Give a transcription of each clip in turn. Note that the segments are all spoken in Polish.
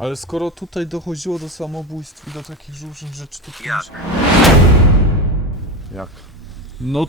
Ale skoro tutaj dochodziło do samobójstw i do takich różnych rzeczy, to... Jak? Jak? No,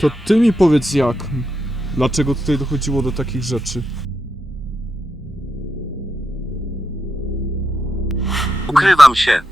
to ty mi powiedz jak. Dlaczego tutaj dochodziło do takich rzeczy? Ukrywam się.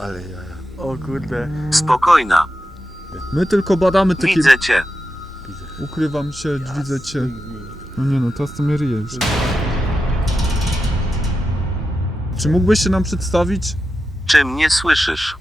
Ale ja. O kurde. Spokojna. My tylko badamy takie... Widzę cię. Ukrywam się, widzę cię. No nie no, teraz to mnie ryje już. Czy mógłbyś się nam przedstawić? Czy mnie słyszysz?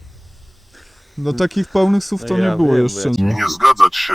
No takich pełnych słów to No ja nie było wiem, jeszcze. Nie zgadzać się.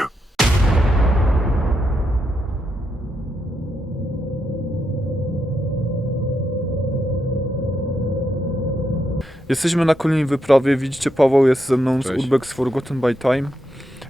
Jesteśmy na kolejnej wyprawie. Widzicie, Paweł jest ze mną Cześć. z Urbex Forgotten by Time.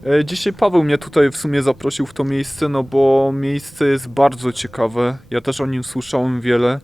E, Dzisiaj Paweł mnie tutaj w sumie zaprosił w to miejsce, no bo miejsce jest bardzo ciekawe. Ja też o nim słyszałem wiele.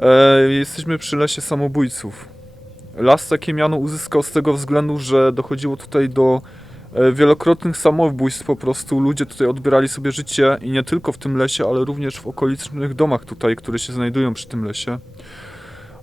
E, Jesteśmy przy lesie samobójców. Las takie miano uzyskał z tego względu, że dochodziło tutaj do e, wielokrotnych samobójstw po prostu. Ludzie tutaj odbierali sobie życie i nie tylko w tym lesie, ale również w okolicznych domach tutaj, które się znajdują przy tym lesie.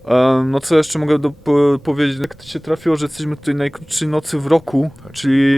Em, No co jeszcze mogę do, po, powiedzieć? Jak to się trafiło, że jesteśmy tutaj najkrótszej nocy w roku, czyli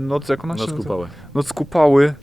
noc, jak ona Noc kupały. Noc kupały.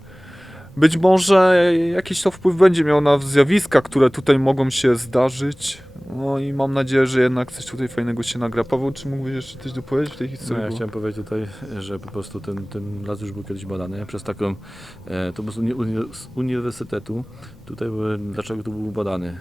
Być może jakiś to wpływ będzie miał na zjawiska, które tutaj mogą się zdarzyć. No i mam nadzieję, że jednak coś tutaj fajnego się nagra. Paweł, czy mógłbyś jeszcze coś dopowiedzieć w tej No, historii? ja Bo- chciałem powiedzieć tutaj, że po prostu ten, ten las już był kiedyś badany przez taką, e, to był z, uni, uni, z uniwersytetu. Tutaj dlaczego tu był badany?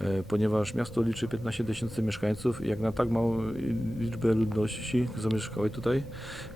E, ponieważ miasto liczy 15 tysięcy mieszkańców i jak na tak małą liczbę ludności zamieszkałej tutaj,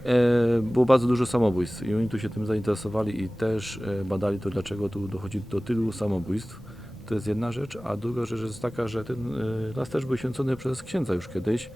e, było bardzo dużo samobójstw i oni tu się tym zainteresowali i też e, badali to, dlaczego tu dochodzi do tylu samobójstw. To jest jedna rzecz, a druga rzecz jest taka, że ten las też był święcony przez księdza już kiedyś.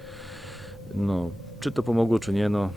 No, czy to pomogło, czy nie, no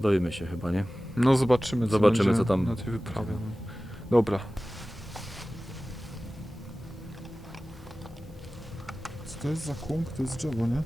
dowiemy się chyba, nie? No zobaczymy, co, Zobaczymy, będzie co tam- na tej wyprawie. no. Dobra. To jest za kłąk? To jest drzewo, nie?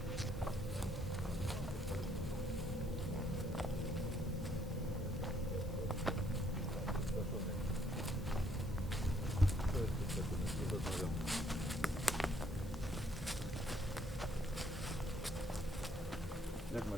Jak ma.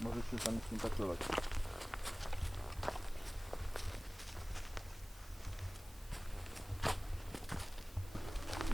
Możesz się tam skontaktować.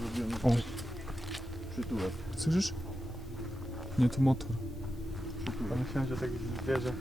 Zrobiłem O. przytułek. Słyszysz? Nie, to motor. Pomyślałem, że tak zwierzę.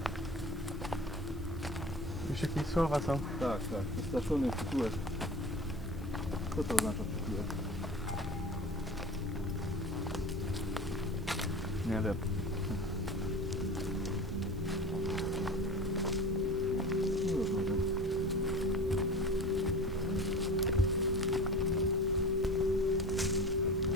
Już jakieś słowa są. Tak, tak. Wystraszony przytułek. Co to oznacza przytułek? Nie wiem.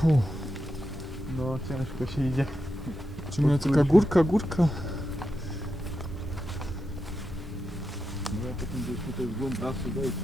Fuh. No ciężko się idzie. Ciągle taka górka, górka. No ja potem gdzieś tutaj w głąb lasu wejść.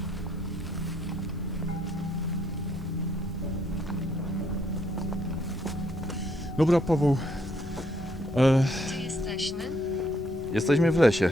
Dobra, Paweł. E, Gdzie jesteśmy? Jesteśmy w lesie.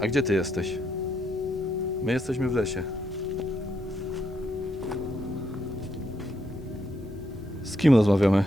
A gdzie ty jesteś? My jesteśmy w lesie. Kim rozmawiamy?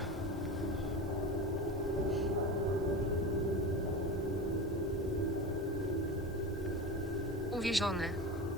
Uwieziony.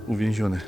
Uwięziony.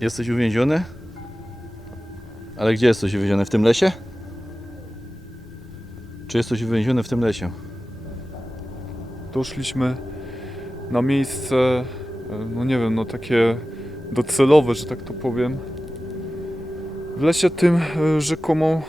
Jesteś uwięziony? Ale gdzie jesteś uwięziony? W tym lesie? Czy jesteś uwięziony w tym lesie? doszliśmy na miejsce, e, no nie wiem, no takie docelowe, że tak to powiem. W lesie tym e, rzekomo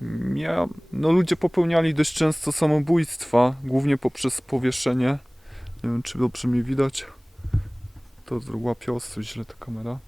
mia, no ludzie popełniali dość często samobójstwa, głównie poprzez powieszenie. Nie wiem, czy dobrze mnie widać. To łapie ostro źle ta kamera.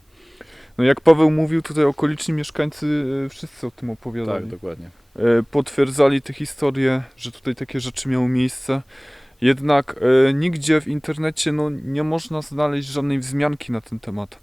No jak Paweł mówił, tutaj okoliczni mieszkańcy e, wszyscy o tym opowiadali. Tak, dokładnie. E, potwierdzali te historie, że tutaj takie rzeczy miały miejsce. Jednak e, nigdzie w internecie no, nie można znaleźć żadnej wzmianki na ten temat.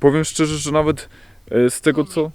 Powiem szczerze, że nawet z tego co.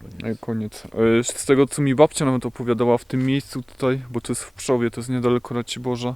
Koniec. E, koniec. E, z tego co mi babcia nawet opowiadała w tym miejscu tutaj, bo to jest w Przowie, to jest niedaleko Raciborza.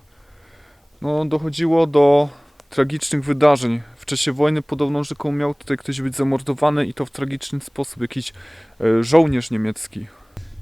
No, dochodziło do tragicznych wydarzeń. W czasie wojny podobno rzekomo miał tutaj ktoś być zamordowany i to w tragiczny sposób, jakiś e, żołnierz niemiecki.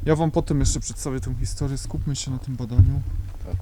Ja wam potem jeszcze przedstawię tę historię, skupmy się na tym badaniu. Tak.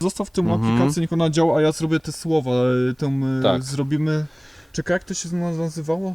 Zostaw tę Mhm. aplikację, niech ona działa, a ja zrobię te słowa, e, tę, e, Tak. zrobimy... Czekaj, jak to się nazywało?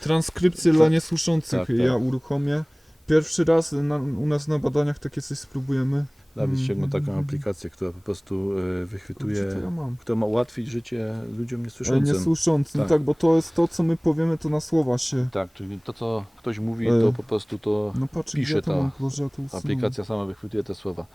Transkrypcję Tak. dla niesłyszących Tak, tak. ja uruchomię. Pierwszy raz na, u nas na badaniach takie coś spróbujemy. Dawid ściągnął Mhm. taką aplikację, która po prostu e, Kurczę, wychwytuje, ja która ma ułatwić życie ludziom niesłyszącym. niesłyszącym, tak. Tak. bo to jest to, co my powiemy, to na słowa się... Tak, czyli to co ktoś mówi, E. to po prostu to No patrz, Pisze ja to Boże, ja aplikacja sama wychwytuje te słowa.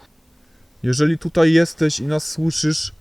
Jeżeli tutaj jesteś i nas słyszysz,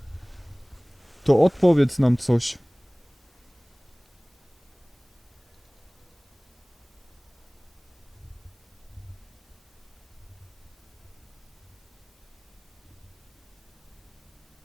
to odpowiedz nam coś.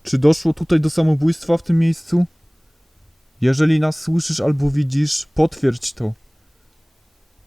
Czy doszło tutaj do samobójstwa w tym miejscu? Jeżeli nas słyszysz albo widzisz, potwierdź to.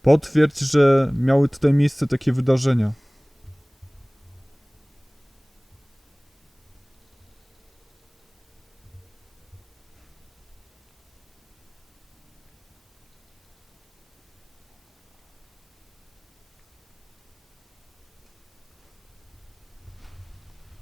Potwierdź, że miały tutaj miejsce takie wydarzenia.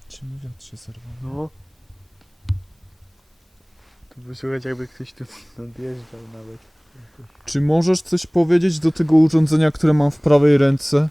Czy mi wiatr się zerwał? No. By słychać jakby ktoś tu nadjeżdżał nawet. Czy możesz coś powiedzieć do tego urządzenia, które mam w prawej ręce?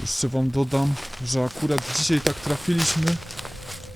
Jeszcze wam dodam, że akurat dzisiaj tak trafiliśmy,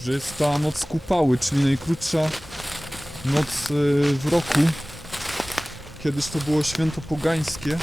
że jest ta noc kupały, czyli najkrótsza noc y, w roku. Kiedyś to było święto pogańskie.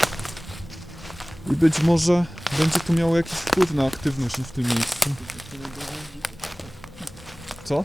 I być może będzie to miało jakiś wpływ na aktywność w tym miejscu. Co?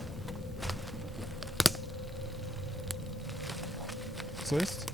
Co jest?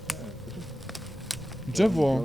Drzewo.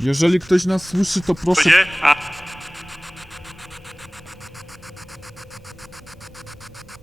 Jeżeli ktoś nas słyszy, to proszę.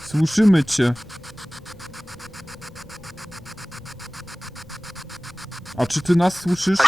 Słyszymy cię. A czy ty nas słyszysz?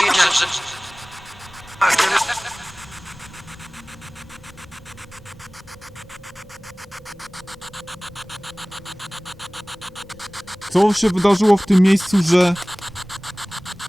Co się wydarzyło w tym miejscu, że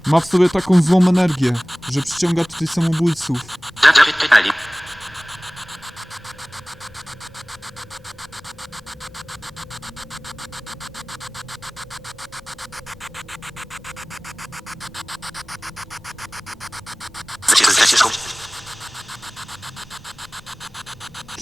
ma w sobie taką złą energię, że przyciąga tutaj samobójców?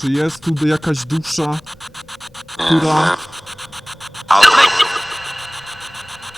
Czy jest tu jakaś dusza, która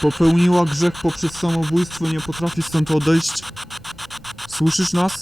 popełniła grzech poprzez samobójstwo i nie potrafi stąd odejść? Słyszysz nas?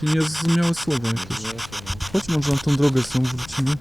To niezrozumiałe słowa jakieś. Chodź może na tą drogę znowu wrócimy.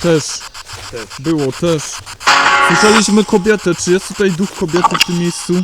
Też. Było, też. Słyszeliśmy kobietę. Czy jest tutaj duch kobiety w tym miejscu?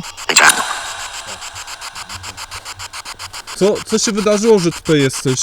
Co, co się wydarzyło, że tutaj jesteś?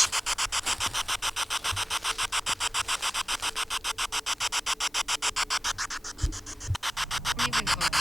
Nie wychodź.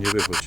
Nie wychodź.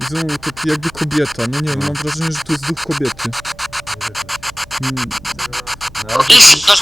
I Znowu to jakby kobieta. No nie wiem, mam wrażenie, że to jest duch kobiety. Mm, Iść? Na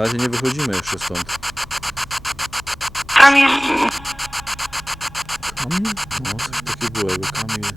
razie nie wychodzimy jeszcze stąd. Kamil? No, coś takiego było, jakby Kamil.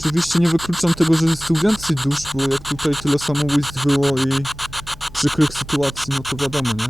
Oczywiście nie wykluczam tego, że jest tu więcej dusz, bo jak tutaj tyle samobójstw było i przykrych sytuacji, no to wiadomo, nie?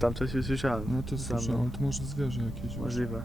Tam coś usłyszałem. No to Za mną. słyszałem, to może zwierzę jakieś. Możliwe.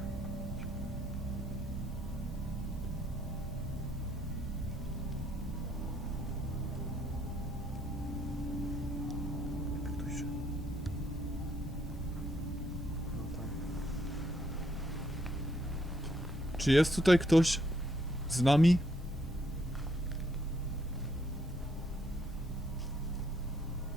Czy jest tutaj ktoś z nami?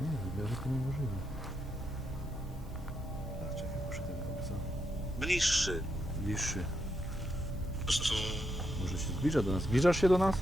Nie, ja to niemożliwe. A, czekaj, muszę ten co? Bliższy. Bliższy. Może się zbliża do nas. Zbliżasz się do nas?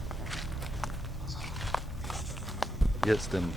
Jestem.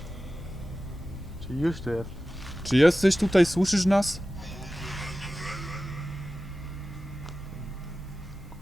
Czyli już to jest. Czy jesteś tutaj, słyszysz nas?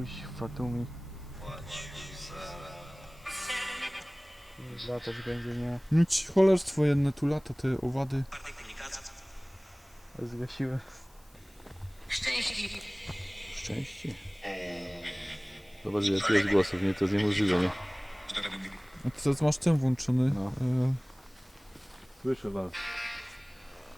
Kuźwa tu mi. Latać będzie, nie? No ci cholerstwo jedne tu lata, te owady. Zgasiłem. Szczęście. Zobacz, ile tu jest głosów, nie? To jest niemożliwe, nie? A ty teraz masz ten włączony. No. E, Słyszę was.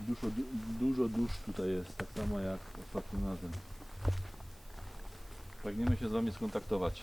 Dużo, du, dużo dusz tutaj jest, tak samo jak ostatnim razem. Pragniemy się z wami skontaktować.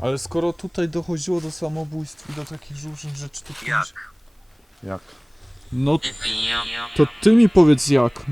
ale skoro tutaj dochodziło do samobójstw i do takich różnych rzeczy, to Jak? Jak? No to ty mi powiedz jak.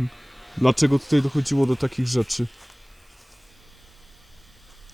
Dlaczego tutaj dochodziło do takich rzeczy?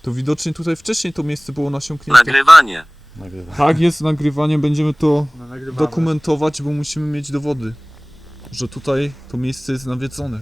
To widocznie tutaj wcześniej to miejsce było nasiąknięte. Nagrywanie. Nagrywa. Tak, jest nagrywanie, będziemy to No nagrywamy. dokumentować, bo musimy mieć dowody, że tutaj to miejsce jest nawiedzone.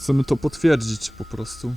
Chcemy to potwierdzić po prostu.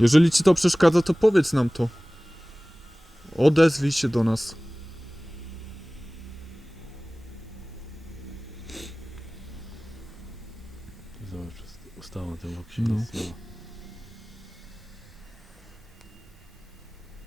Jeżeli ci to przeszkadza, to powiedz nam to. Odezwij się do nas. Zobacz, ustało tym boksie. No. No.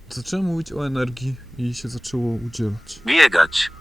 Zacząłem mówić o energii i się zaczęło udzielać. Biegać.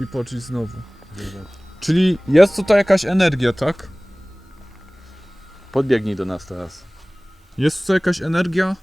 I patrzeć znowu. Zobacz. Czyli jest tutaj jakaś energia, tak? Podbiegnij do nas teraz. Jest tutaj jakaś energia,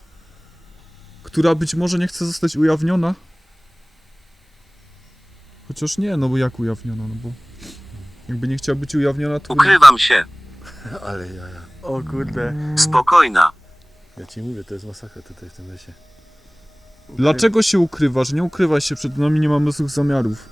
która być może nie chce zostać ujawniona? Chociaż nie, no bo jak ujawniona, no bo jakby nie chciała być ujawniona, to... Ukrywam się. Ale ja, ja. O kurde. Spokojna. Ja ci mówię, to jest masakra tutaj w tym lesie. Dlaczego się ukrywasz? Nie ukrywaj się, przed nami nie mamy złych zamiarów.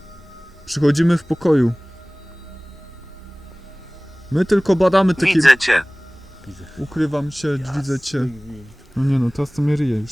Przychodzimy w pokoju. My tylko badamy takie... Widzę cię. Ukrywam się, widzę cię. No nie no, teraz to mnie ryje już.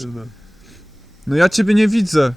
No ja ciebie nie widzę.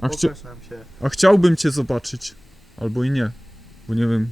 A, chcia... Pokaż nam się. A chciałbym cię zobaczyć. Albo i nie. Bo nie wiem.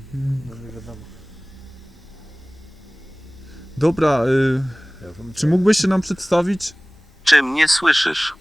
No nie wiadomo. Dobra, y, czy mógłbyś się nam przedstawić? Czy mnie słyszysz?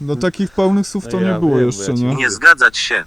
No takich pełnych słów to No ja nie było wiem, jeszcze, ja nie? Nie zgadzać się.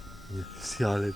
Nie, ale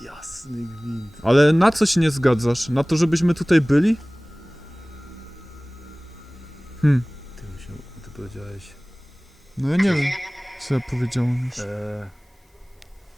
jasny gwint. Ale na co się nie zgadzasz? Na to, żebyśmy tutaj byli? Hmm, Ty, mi się, ty powiedziałeś, no ja nie wiem, co ja powiedziałem już. e,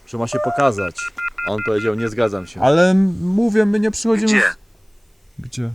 że ma się pokazać. A on powiedział, nie zgadzam się. Ale m- mówię, my nie przychodzimy... Gdzie? Gdzie?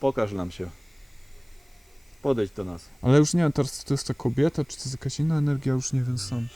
Pokaż nam się. Podejdź do nas. Ale już nie wiem, teraz to jest ta kobieta, czy to jest jakaś inna energia, już nie wiem sam.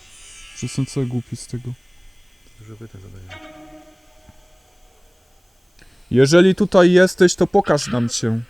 Że jestem cały głupi z tego. Dużo pytań zadaję. Jeżeli tutaj jesteś, to pokaż nam się.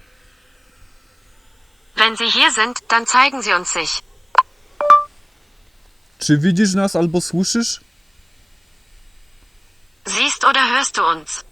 Wenn Sie hier sind, dann zeigen Sie uns sich. Czy widzisz nas albo słyszysz? Siehst oder hörst du uns?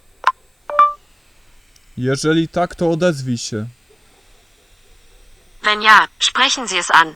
Jeżeli tak, to odezwij się. Wenn ja, sprechen Sie es an.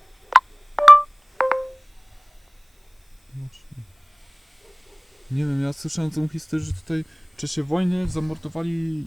Nie wiem, ja słyszałem tą historię, że tutaj w czasie wojny zamordowali...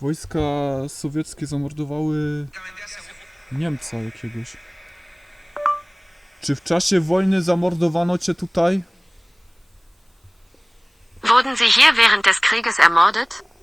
Wojska sowieckie zamordowały Niemca jakiegoś. Czy w czasie wojny zamordowano cię tutaj? Wurden Sie hier während des Krieges ermordet?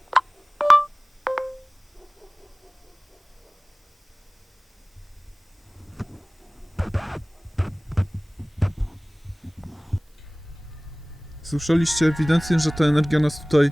Słyszeliście ewidentnie, że ta energia nas tutaj...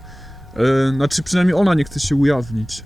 E, znaczy przynajmniej ona nie chce się ujawnić.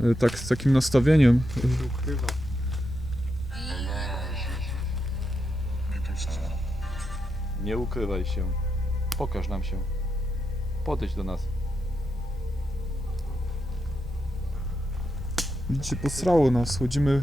E, tak, z takim nastawieniem. Ukrywa. Nie ukrywaj się. Pokaż nam się. Podejdź do nas. Widzicie, posrało nas. Chodzimy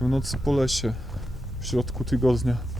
w nocy po lesie. W środku tygodnia.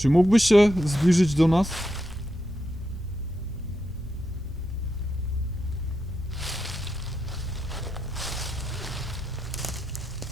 Czy mógłby się zbliżyć do nas?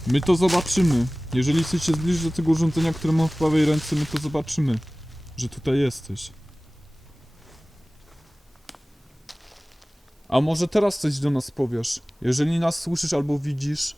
My to zobaczymy. Jeżeli chcesz się zbliżyć do tego urządzenia, które mam w prawej ręce, my to zobaczymy, że tutaj jesteś. A może teraz coś do nas powiesz? Jeżeli nas słyszysz albo widzisz,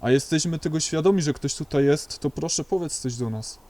a jesteśmy tego świadomi, że ktoś tutaj jest, to proszę powiedz coś do nas.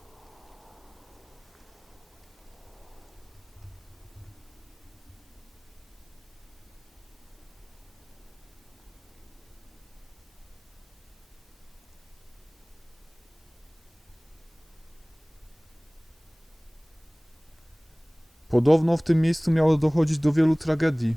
Podobno w tym miejscu miało dochodzić do wielu tragedii.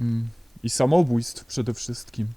Mm. I samobójstw przede wszystkim.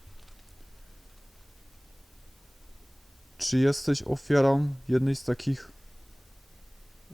Czy jesteś ofiarą jednej z takich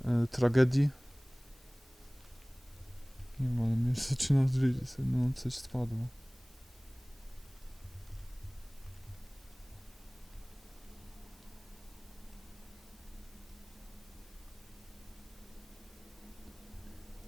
e, tragedii? Nie wiem, ale mnie zaczyna drzeć, no coś spadło.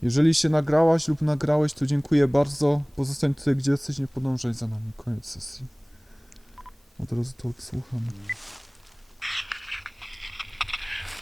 Jeżeli się nagrałaś lub nagrałeś, to dziękuję bardzo. Pozostań tutaj, gdzie jesteś, nie podążaj za nami. Koniec sesji. Od razu to odsłucham.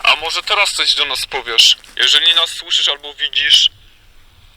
A może teraz coś do nas powiesz? Jeżeli nas słyszysz albo widzisz,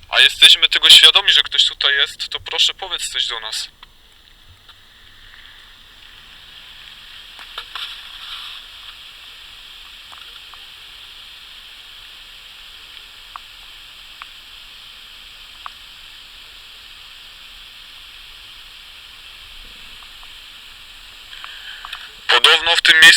a jesteśmy tego świadomi, że ktoś tutaj jest, to proszę powiedz coś do nas.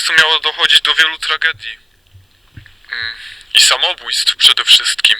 Miejscu miało dochodzić do wielu tragedii. I samobójstw przede wszystkim.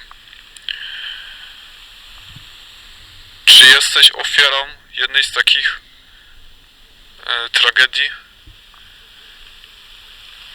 Czy jesteś ofiarą jednej z takich e, tragedii?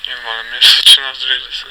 Nie wiem, ale mnie zaczyna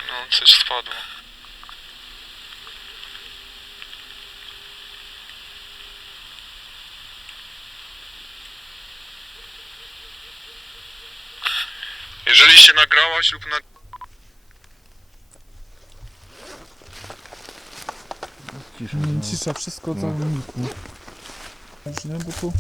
no coś spadło. Jeżeli się nagrałaś lub na... Cisza. No. cisza, wszystko no. znikło. Już nie, bo to...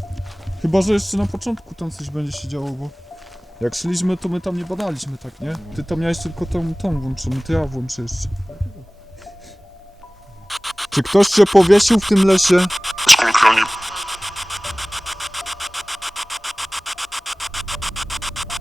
Chyba, że jeszcze na początku tam coś będzie się działo, bo... Jak szliśmy, to my tam nie badaliśmy, tak, nie? Ty tam miałeś tylko tą, tą włączymy, to ja włączę jeszcze. Czy ktoś się powiesił w tym lesie?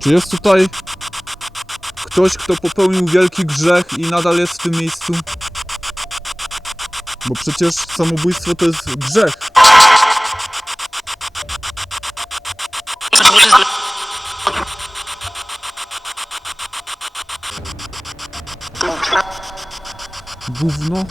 Czy jest tutaj ktoś, kto popełnił wielki grzech i nadal jest w tym miejscu? Bo przecież samobójstwo to jest grzech. Gówno?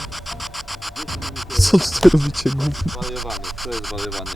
Co tutaj robicie, gówno? Zwariowany, to jest zwariowany.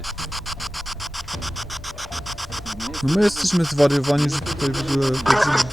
No my jesteśmy zwariowani, że tutaj w ogóle chodzimy.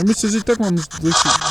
No myślę, że i tak mam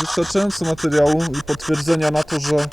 wystarczająco materiału i potwierdzenia na to, że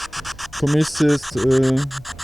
to miejsce jest, yy,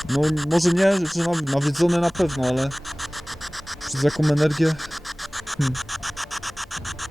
no może nie, że naw- nawiedzone na pewno, ale przez jaką energię, hmm,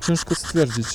ciężko stwierdzić.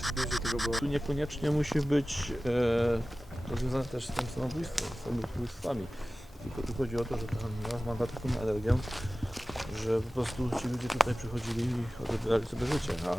Tu niekoniecznie musi być e, rozwiązane też z tym samobójstwem, z samobójstwami. Tylko tu chodzi o to, że tam ja mam taką energię, że po prostu ci ludzie tutaj przychodzili i odbierali sobie życie, a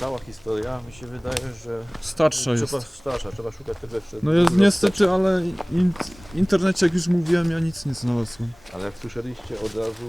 cała historia mi się wydaje, że Starsza jest. trzeba starsza, trzeba szukać tego jeszcze. No jest dużo niestety, ale in, w internecie, jak już mówiłem, ja nic nie znalazłem. Ale jak słyszeliście, od razu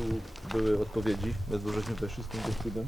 były odpowiedzi, bez żeśmy też wszystkim tym cudem.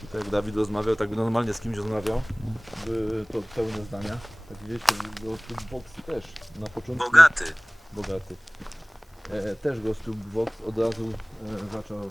Tutaj jak Dawid rozmawiał, tak by normalnie z kimś rozmawiał, były to pełne zdania. Tak widzieliście, Ghost Boxy też na początku. Bogaty. Bogaty. E, też Ghost Box od razu e, zaczął e,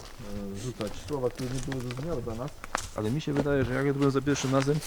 rzucać słowa, które nie były zrozumiałe dla nas. Ale mi się wydaje, że jak ja byłem za pierwszym razem,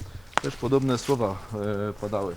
też podobne słowa e, padały.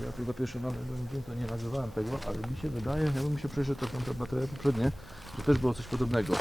Że ja tu za pierwszym razem byłem, to nie nazywałem tego, ale mi się wydaje, jakbym się przejrzał to tam materiały poprzednie, to też było coś podobnego.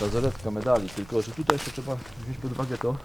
Ta zaretka medali, tylko że tutaj jeszcze trzeba wziąć pod uwagę to,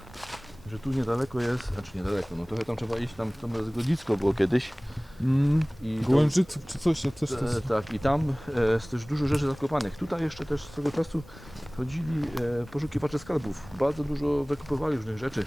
że tu niedaleko jest, znaczy niedaleko, no trochę tam trzeba iść, tam, tam zgodzisko było kiedyś. Mm, I Gołężyców czy coś, ja też to... E, tak, i tam e, jest też dużo rzeczy zakopanych. Tutaj jeszcze też swego czasu chodzili e, poszukiwacze skarbów. Bardzo dużo wykupywali różnych rzeczy.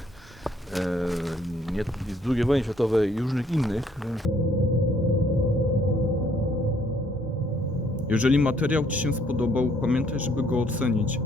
E, nie, z II wojny światowej i różnych innych. Jeżeli materiał Ci się spodobał, pamiętaj, żeby go ocenić.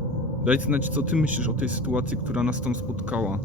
Daj znać, co Ty myślisz o tej sytuacji, która nas tam spotkała.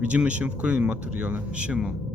Widzimy się w kolejnym materiale. Siema.